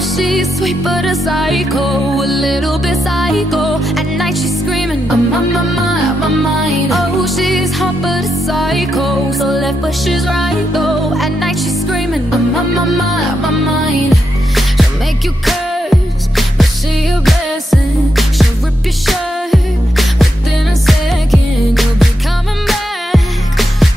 she's sweet but a psycho, a little bit psycho. At night she's screaming, I'm on my mind, my mind. Oh, she's hot but a psycho, so left but she's right though.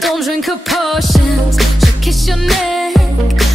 Don't drink her potions. She'll kiss your neck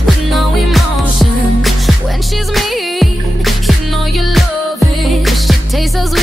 with no emotion. When she's mean, you know you love it. She tastes as so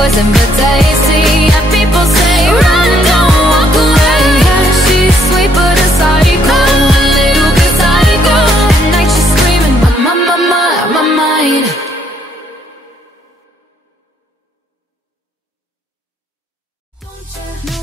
poison, but tasty. And people say, run, don't walk away. Yeah, She's sweet, but a psycho, oh, a little bit psycho. Oh. At night she's screaming, my, my, my, my mind. Don't you know?